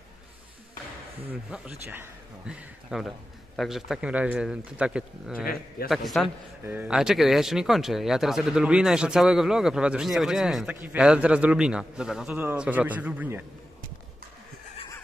Mm. No, życie. No, tak Dobra. Także w takim razie to takie, e, Czekaj, ja taki skończę. stan. Yy, Ale czekaj, ja jeszcze nie kończę. Ja teraz A, jadę do Lublina, jeszcze chodzi- całego vloga prowadzę No przez nie, cały dzień. taki Ja jadę teraz do Lublina. Dobra, no to do, się w Lublinie.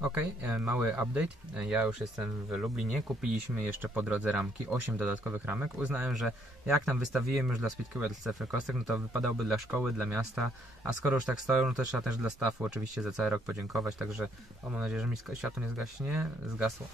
Okej, e, mały update. E, Ja już jestem w Lublinie. Kupiliśmy jeszcze po drodze ramki, 8 dodatkowych ramek. Uznałem, że jak tam wystawiłem już dla Speedcuba dla CFR Kostek, no to wypadałoby dla szkoły, dla miasta. A skoro już tak stoją, no to trzeba też dla staffu oczywiście za cały rok podziękować. Także o, mam nadzieję, że mi światło nie zgaśnie. Zgasło.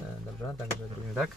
E, Dobra, także zrobimy tak.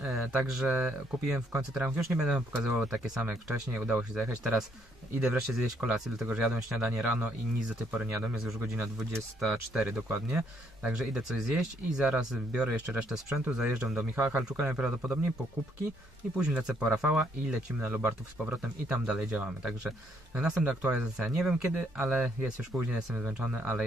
E, Także kupiłem w końcu te ramki. Już nie będę pokazywał takie same jak wcześniej. Udało się zajechać. Teraz idę wreszcie zjeść kolację, dlatego że jadłem śniadanie rano i nic do tej pory nie jadłem. Jest już godzina 24 dokładnie. Także idę coś zjeść i zaraz biorę jeszcze resztę sprzętu, zajeżdżam do Michała Halczuka najprawdopodobniej po kubki i później lecę po Rafała i lecimy na Lubartów z powrotem i tam dalej działamy. Także następna aktualizacja nie wiem kiedy, ale jest już później, jestem zmęczony, ale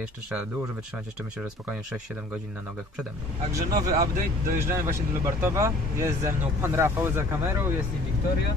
jeszcze trzeba dużo wytrzymać, jeszcze myślę, że spokojnie 6-7 godzin na nogach przede mną. Także nowy update, dojeżdżałem właśnie do Lubartowa, jest ze mną pan Rafał za kamerą, jest i Wiktoria.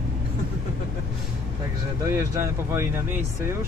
Także dojeżdżałem powoli na miejsce już.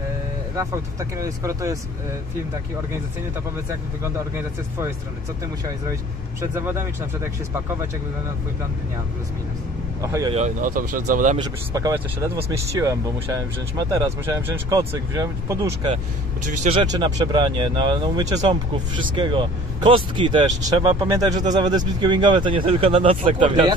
E, Rafał, to w takim razie, skoro to jest e, film taki organizacyjny, to powiedz jak wygląda organizacja z Twojej strony. Co Ty musiałeś zrobić przed zawodami, czy na przykład jak się spakować, jak wygląda Twój plan dnia plus minus? Oj, oj, no to przed zawodami, żeby się spakować, to się ledwo zmieściłem, bo musiałem wziąć materac, musiałem wziąć kocyk, wziąć poduszkę, oczywiście rzeczy na przebranie, na, na umycie ząbków, wszystkiego. Kostki też, trzeba pamiętać, że te zawody speedcubingowe to nie tylko na nocleg tam ja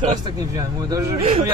kostek nie wziąłem, mówię, dobrze, że to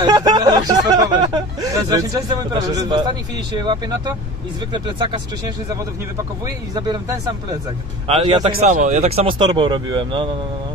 miałem się spakować. To jest właśnie często mój problem, że w ostatniej chwili się łapię na to i zwykle plecaka z wcześniejszych zawodów nie wypakowuję i zabieram ten sam plecak. A To ja tak samo, ja tak samo z torbą robiłem, no, no, no, no.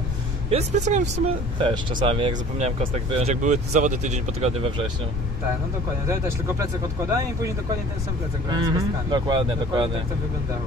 Jest z plecakiem w sumie też czasami, jak zapomniałem kostek wyjąć, jak były zawody tydzień po tygodniu we wrześniu. Tak, no dokładnie. To ja też tylko plecak odkładałem i później dokładnie ten sam plecak brałem z Mhm, kostkami. dokładnie, dokładnie. tak to wyglądało.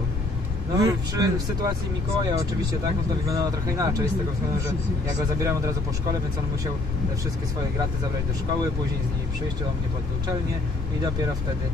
No przy, w sytuacji Mikołaja oczywiście tak, no to wyglądało trochę inaczej, z tego względu, że ja go zabieram od razu po szkole, więc on musiał te wszystkie swoje graty zabrać do szkoły, później z nimi przyjść do mnie pod uczelnię i dopiero wtedy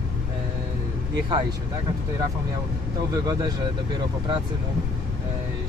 e, jechaliśmy, tak? A tutaj Rafał miał tą wygodę, że dopiero po pracy mógł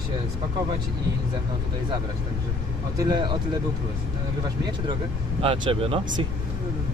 się spakować i ze mną tutaj zabrać, także o tyle, o tyle był plus. Nagrywasz mnie czy drogę? A ciebie, no? Si.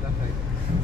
Tak.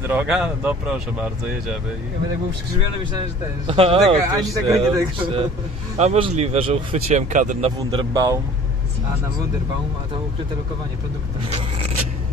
Droga? No proszę bardzo, jedziemy. I... Ja będę był przykrzywiony, myślałem, że ten, że O, taka, ani się, tego, ani tego. A możliwe, że uchwyciłem kadr na Wunderbaum. A na Wunderbaum, a to ukryte lokowanie produktu.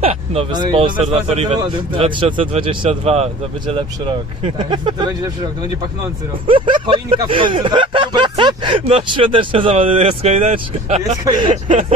Nowy No sponsor nowy na Toriven zawodów, tak. 2022. To będzie lepszy rok. Tak, to będzie lepszy rok, to będzie pachnący rok. Choinka w końcu, tak? No świąteczne zawody, jest choineczka. jest choineczka.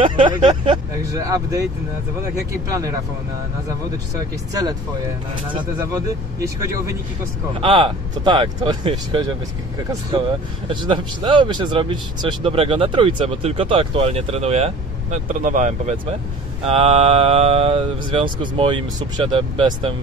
Także update na zawodach. Jakie plany, Rafał, na, na zawody? Czy są jakieś cele Twoje na, na, na te zawody, jeśli chodzi o wyniki kostkowe? A, to tak, to jeśli chodzi o wyścigi kostkowe. Znaczy, no, przydałoby się zrobić coś dobrego na trójce, bo tylko to aktualnie trenuję. No, trenowałem powiedzmy. A w związku z moim sub 7 bestem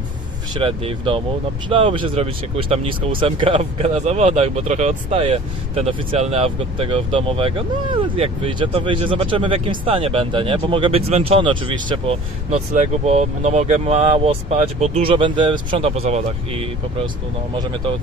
w średniej w domu, no przydałoby się zrobić jakąś tam niską ósemkę awka na zawodach, bo trochę odstaje ten oficjalny awk od tego domowego. No ale jak wyjdzie, to wyjdzie. Zobaczymy w jakim stanie będę, nie? Bo mogę być zmęczony oczywiście po noclegu, bo no, mogę mało spać, bo dużo będę sprzątał po zawodach i po prostu no, może mnie to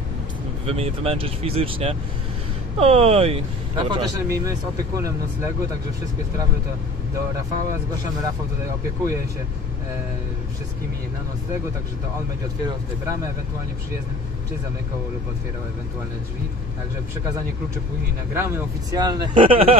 wymęczyć fizycznie. Oj. Rafał też miejmy jest opiekunem noclegu, także wszystkie sprawy to do Rafała zgłaszamy. Rafał tutaj opiekuje się e, wszystkimi na noclegu, także to on będzie otwierał tutaj bramę ewentualnie przyjezdnym, czy zamykał lub otwierał ewentualne drzwi. Także przekazanie kluczy później nagramy oficjalne.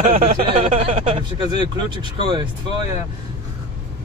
Przekazuję kluczyk, szkoła jest twoja.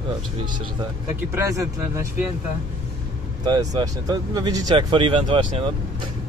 No, oczywiście, że tak. Taki prezent na, na święta. To jest właśnie, to no widzicie jak for event właśnie, no,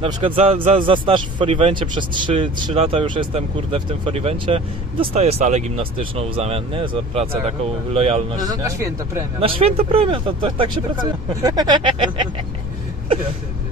na przykład za, za, za staż w for evencie przez 3, 3 lata już jestem kurde w tym for evencie dostaję salę gimnastyczną w zamian, nie? Za pracę Tak, taką tak. lojalność, No, no, na święta premia. Na tak? święto premia, to, to tak się pracuje.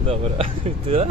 Dobra, tyle?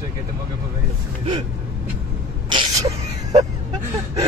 Czekaj, to mogę powiedzieć sobie.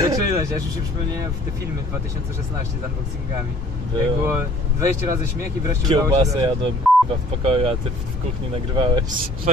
Zaczyna się, aż już się przypomniałem w te filmy 2016 z unboxingami. Jak Było. było 20 razy śmiech i wreszcie udało się Kiełbasę jadłem. w pokoju, a ty w kuchni nagrywałeś. No?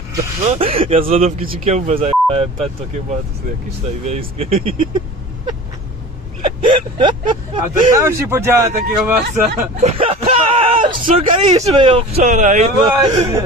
Ja z lodówki ci kiełbę zajebałem, pęto kiełba, to jest jakieś tutaj miejskie. A to tam się podziała takiego masa. Szukaliśmy ją wczoraj! No właśnie.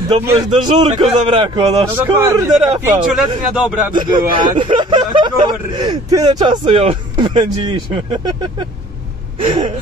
Do, do żurku zabrakło, no, No kurde taka Rafał! Pięcioletnia dobra by była. No kurde. Tyle czasu ją spędziliśmy.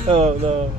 O, no.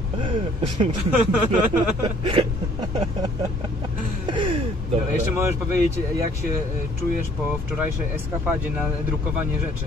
Dobra, jeszcze możesz powiedzieć, jak się e, czujesz po wczorajszej eskapadzie na drukowanie rzeczy,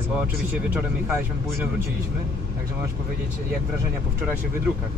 e, bo oczywiście wieczorem jechaliśmy, późno wróciliśmy, także możesz powiedzieć, jak wrażenia po wczorajszych wydrukach.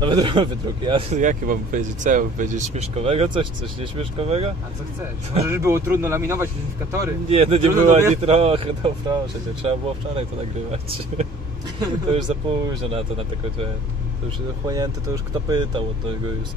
No wydruk. Ja, jakie mam powiedzieć? Co ja mam powiedzieć? Śmieszkowego? Coś? Coś nieśmieszkowego? A co chcesz? Może żeby było trudno laminować identyfikatory? Nie, no nie Trudno było ani trochę, no proszę cię, trzeba było wczoraj to nagrywać. To już za późno na to, na końce. To już chłonięte, to już kto pytał od tego już.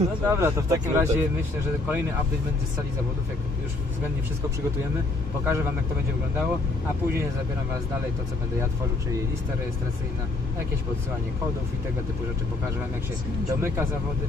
No dobra, to w takim Tak, razie myślę, że kolejny update będzie z sali zawodów, jak już względnie wszystko przygotujemy. Pokażę Wam, jak to będzie wyglądało, a później zabieram Was dalej to, co będę ja tworzył, czyli lista rejestracyjna, jakieś podsyłanie kodów i tego typu rzeczy. Pokażę Wam, jak się domyka zawody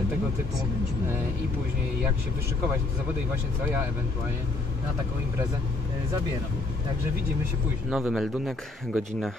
e, tego typu e, i później jak się wyszykować do zawody i właśnie co ja ewentualnie na taką imprezę e, zabieram. Także widzimy się później. Nowy meldunek, godzina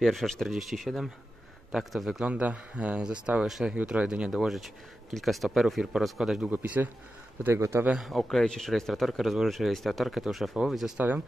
1.47. Tak to wygląda. E, Zostało jeszcze jutro jedynie dołożyć kilka stoperów i porozkładać długopisy. Tutaj gotowe. Okleić jeszcze rejestratorkę, rozłożyć rejestratorkę, to już szefowowi zostawiam.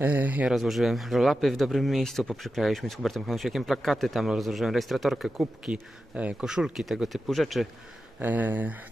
E, Ja rozłożyłem rollapy w dobrym miejscu, poprzyklejaliśmy z Hubertem Hanusiakiem plakaty, tam rozłożyłem rejestratorkę, kubki, e, koszulki, tego typu rzeczy.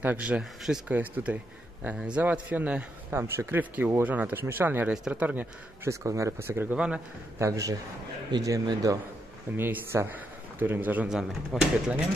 Także wszystko jest tutaj załatwione. Tam przykrywki, ułożona też mieszalnia, rejestratornie, wszystko w miarę posegregowane. Także idziemy do miejsca, którym zarządzamy oświetleniem.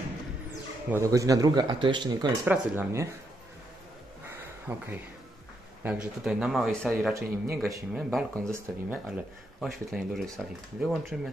Bo to godzina druga, a to jeszcze nie koniec pracy dla mnie. Okej. Także tutaj na małej sali raczej im nie gasimy, balkon zostawimy, ale oświetlenie dużej sali wyłączymy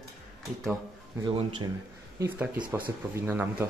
i to wyłączymy. I w taki sposób powinno nam to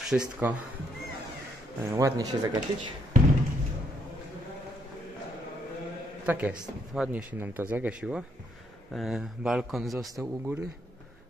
wszystko e, ładnie się zagasić. Tak jest, ładnie się nam to zagasiło. E, balkon został u góry,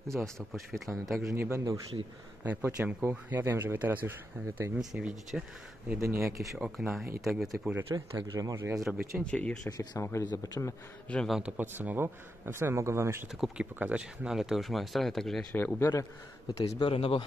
został poświetlony, także nie będą szli e, po ciemku. Ja wiem, że Wy teraz już tutaj nic nie widzicie, jedynie jakieś okna i tego typu rzeczy, także może ja zrobię cięcie i jeszcze się w samochodzie zobaczymy, żebym Wam to podsumował. W sumie mogę Wam jeszcze te kubki pokazać, no ale to już moja strata, także ja się ubiorę, tutaj zbiorę, no bo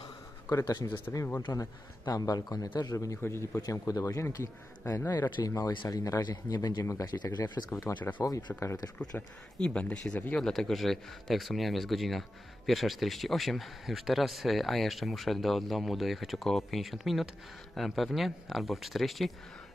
korytarz im zostawimy włączony, tam balkony też, żeby nie chodzili po ciemku do łazienki, e, no i raczej małej sali na razie nie będziemy gasić, także ja wszystko wytłumaczę Rafałowi, przekażę też klucze i będę się zawijał, dlatego że tak jak wspomniałem jest godzina 1.48 już teraz, e, a ja jeszcze muszę do domu dojechać około 50 minut e, pewnie, albo 40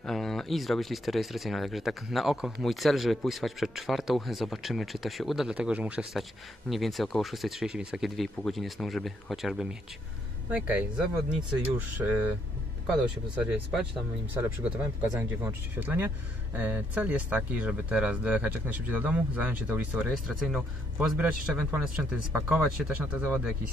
e, i zrobić listę rejestracyjną. Także tak na oko mój cel, żeby pójść spać przed czwartą, zobaczymy czy to się uda, dlatego że muszę wstać mniej więcej około 6.30, więc takie 2,5 godziny snu, żeby chociażby mieć. No okej, zawodnicy już y, kładą się w zasadzie spać, tam im salę przygotowałem, pokazałem gdzie wyłączyć oświetlenie. E, Cel jest taki, żeby teraz dojechać jak najszybciej do domu, zająć się tą listą rejestracyjną, pozbierać jeszcze ewentualne sprzęty, spakować się też na te zawody, jakiś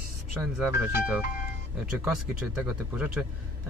sprzęt zabrać i to e, czy kostki, czy tego typu rzeczy.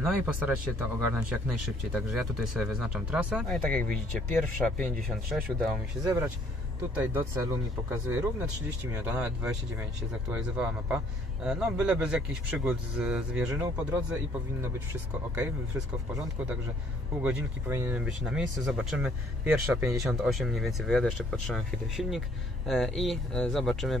No i postarać się to ogarnąć jak najszybciej. Także ja tutaj sobie wyznaczam trasę. No i tak jak widzicie, pierwsza 56 udało mi się zebrać. Tutaj do celu mi pokazuje równe 30 minut, a nawet 29 się zaktualizowała mapa. E, No, byle bez jakichś przygód z zwierzyną po drodze i powinno być wszystko ok, wszystko w porządku, także pół godzinki powinienem być na miejscu. Zobaczymy. Pierwsza 58 mniej więcej wyjadę, jeszcze patrzę chwilę silnik e, i e, zobaczymy,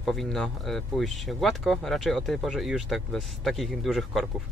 powinno pójść gładko, raczej o tej porze i już tak bez takich dużych korków.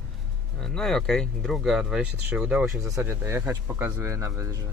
No i okej, druga 23 udało się w zasadzie dojechać, pokazuje nawet, że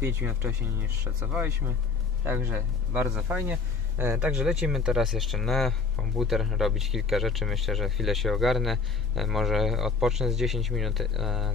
5 minut wcześniej niż szacowaliśmy. Także bardzo fajnie. E, Także lecimy teraz jeszcze na komputer robić kilka rzeczy. Myślę, że chwilę się ogarnę. E, Może odpocznę z 10 minut, e,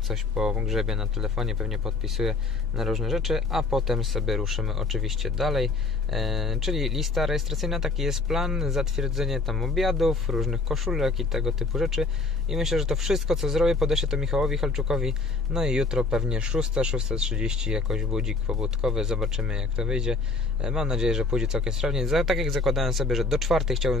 coś pogrzebię na telefonie, pewnie podpisuję na różne rzeczy, a potem sobie ruszymy oczywiście dalej. E, Czyli lista rejestracyjna, taki jest plan, zatwierdzenie tam obiadów, różnych koszulek i tego typu rzeczy. I myślę, że to wszystko co zrobię podeślę to Michałowi Halczukowi. No i jutro pewnie 6, 6.30 jakoś budzik pobudkowy, zobaczymy jak to wyjdzie. E, Mam nadzieję, że pójdzie całkiem sprawnie. Tak jak zakładałem sobie, że do czwartej chciałbym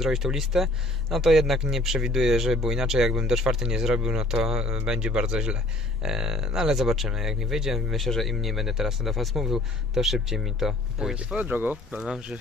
zrobić tą listę, no to jednak nie przewiduję, że było inaczej. Jakbym do czwartej nie zrobił, no to e, będzie bardzo źle. No ale zobaczymy, jak mi wyjdzie. Myślę, że im mniej będę teraz do Was mówił, to szybciej mi to pójdzie. Swoją drogą, powiem, że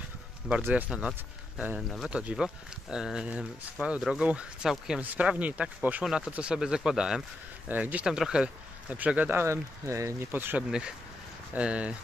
bardzo jasna noc. e, nawet o dziwo. E, swoją drogą całkiem sprawnie i tak poszło na to, co sobie zakładałem. E, gdzieś tam trochę przegadałem e, niepotrzebnych e,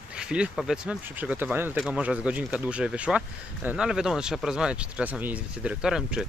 chwil, powiedzmy, przy przygotowaniu, dlatego może z godzinka dłużej wyszła. E, no ale wiadomo, trzeba porozmawiać czy czasami z wicedyrektorem, czy e,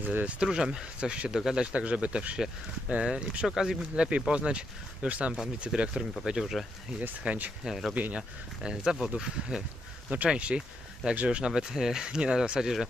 z stróżem, coś się dogadać, tak żeby też się e, i przy okazji lepiej poznać. Już sam pan wicedyrektor mi powiedział, że jest chęć e, robienia e, zawodów e, no częściej, także już nawet e, nie na zasadzie, że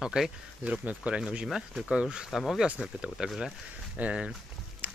okej, zróbmy w kolejną zimę, tylko już tam o wiosnę pytał, także e,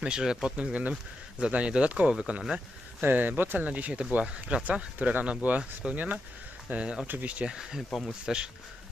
myślę, że pod tym względem zadanie dodatkowo wykonane, e, bo cel na dzisiaj to była praca, która rano była spełniona. E, oczywiście pomóc też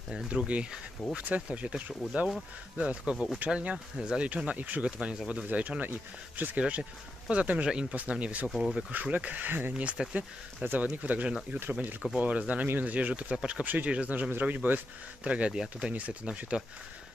e, drugiej połówce, to się też udało. Dodatkowo uczelnia zaliczona i przygotowanie zawodów zaliczone i wszystkie rzeczy. Poza tym, że Inpost nam nie wysłał połowy koszulek, e, niestety, dla zawodników, także no, jutro będzie tylko połowa rozdana. Miejmy nadzieję, że jutro ta paczka przyjdzie i że zdążymy zrobić, bo jest tragedia. Tutaj niestety nam się to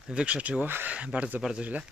wykrzaczyło bardzo, bardzo źle.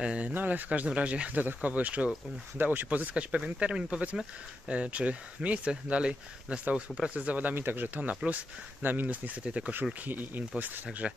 E, No ale w każdym razie dodatkowo jeszcze udało się pozyskać pewien termin, powiedzmy, e, czy miejsce dalej na stałą współpracę z zawodami, także to na plus, na minus niestety te koszulki i impost, także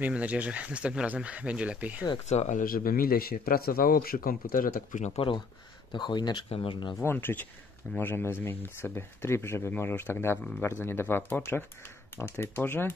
miejmy nadzieję, że następnym razem będzie lepiej. Jak co, ale żeby mile się pracowało przy komputerze tak późną porą, to choineczkę można włączyć, możemy zmienić sobie tryb, żeby może już tak bardzo nie dawała po oczach o tej porze.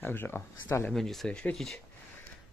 Także o, stale będzie sobie świecić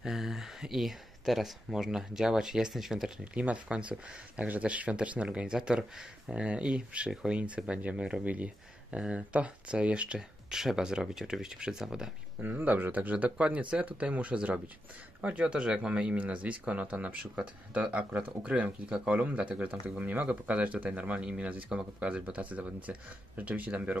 e, i teraz można działać. Jest ten świąteczny klimat w końcu, także też świąteczny organizator e, i przy choince będziemy robili e, to, co jeszcze trzeba zrobić oczywiście przed zawodami. No dobrze, także dokładnie co ja tutaj muszę zrobić. Chodzi o to, że jak mamy imię, nazwisko, no to na przykład, to akurat ukryłem kilka kolumn, dlatego że tam tego nie mogę pokazać, tutaj normalnie imię, nazwisko mogę pokazać, bo tacy zawodnicy rzeczywiście tam biorą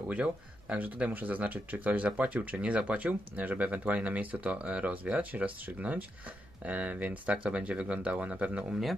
udział. Także tutaj muszę zaznaczyć, czy ktoś zapłacił, czy nie zapłacił, e, żeby ewentualnie na miejscu to rozwiać, rozstrzygnąć. E, więc tak to będzie wyglądało na pewno u mnie.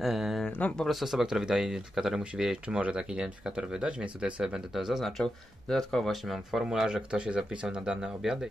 E, no po prostu osoba, która wydaje identyfikatory musi wiedzieć, czy może taki identyfikator wydać, więc tutaj sobie będę to zaznaczył. Dodatkowo właśnie mam formularze, kto się zapisał na dane obiady.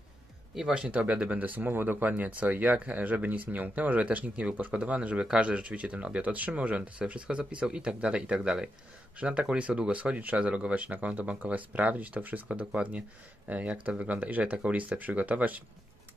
I właśnie te obiady będę sumował dokładnie co i jak, żeby nic mi nie umknęło, żeby też nikt nie był poszkodowany, żeby każdy rzeczywiście ten obiad otrzymał, żebym to sobie wszystko zapisał i tak dalej, i tak dalej. Że na taką listę długo schodzić, trzeba zalogować się na konto bankowe, sprawdzić to wszystko dokładnie, e, jak to wygląda i żeby taką listę przygotować.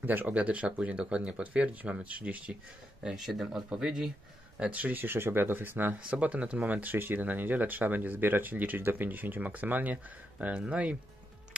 Też obiady trzeba później dokładnie potwierdzić. Mamy 37 odpowiedzi. E, 36 obiadów jest na sobotę, na ten moment 31 na niedzielę. Trzeba będzie zbierać, liczyć do 50 maksymalnie. E, No i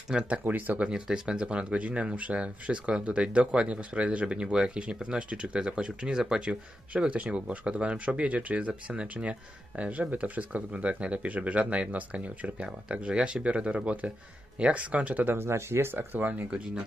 nad taką listą pewnie tutaj spędzę ponad godzinę. Muszę wszystko tutaj dokładnie posprawdzać, żeby nie było jakiejś niepewności, czy ktoś zapłacił, czy nie zapłacił, żeby ktoś nie był poszkodowany przy obiedzie, czy jest zapisane, czy nie, e, żeby to wszystko wyglądało jak najlepiej, żeby żadna jednostka nie ucierpiała. Także ja się biorę do roboty. Jak skończę, to dam znać. Jest aktualnie godzina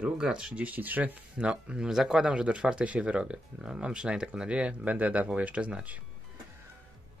druga 33. No, zakładam, że do czwartej się wyrobię. No, mam przynajmniej taką nadzieję. Będę dawał jeszcze znać.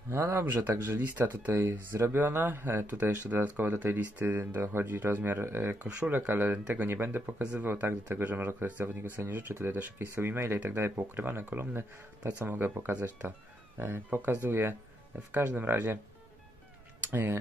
No dobrze, także lista tutaj zrobiona. E, tutaj jeszcze dodatkowo do tej listy dochodzi rozmiar e, koszulek, ale tego nie będę pokazywał, tak, do tego, że może ktoś z zawodników sobie nie życzy. Tutaj też jakieś są e-maile i tak dalej, poukrywane kolumny. To, co mogę pokazać, to e, pokazuję. W każdym razie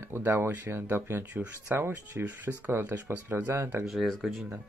udało się dopiąć już całość, już wszystko też posprawdzałem, także jest godzina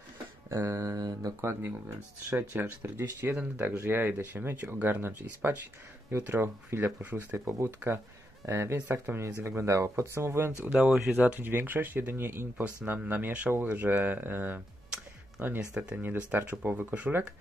e, dokładnie mówiąc 3.41, także ja idę się myć, ogarnąć i spać. Jutro chwilę po 6 pobudka, e, więc tak to mniej więcej wyglądało. Podsumowując, udało się załatwić większość, jedynie Impost nam namieszał, że e, no niestety nie dostarczył połowy koszulek.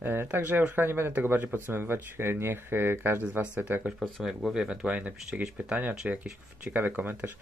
E, Także ja już chyba nie będę tego bardziej podsumowywać. E, Niech e, każdy z Was sobie to jakoś podsumuje w głowie. Ewentualnie napiszcie jakieś pytania, czy jakiś ciekawy komentarz.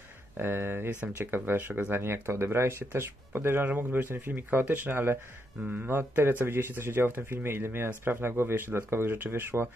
Jestem ciekaw Waszego zdania, jak to odebraliście. Też podejrzewam, że mógł być ten filmik chaotyczny, ale mm, no tyle co widzieliście, co się działo w tym filmie, ile miałem spraw na głowie, jeszcze dodatkowych rzeczy wyszło.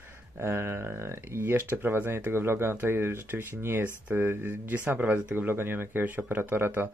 I jeszcze prowadzenie tego vloga, no to rzeczywiście nie jest. Gdzie sam prowadzę tego vloga, nie mam jakiegoś operatora, to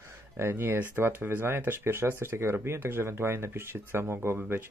nie jest łatwe wyzwanie. Też pierwszy raz coś takiego robiłem, także ewentualnie napiszcie, co mogłoby być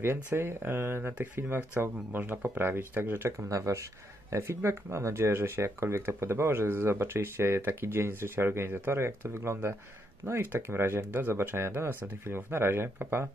więcej e, na tych filmach, co można poprawić. Także czekam na Wasz e, feedback. Mam nadzieję, że się jakkolwiek to podobało, że zobaczyliście taki dzień z życia organizatora, jak to wygląda. No i w takim razie do zobaczenia, do następnych filmów. Na razie, pa pa.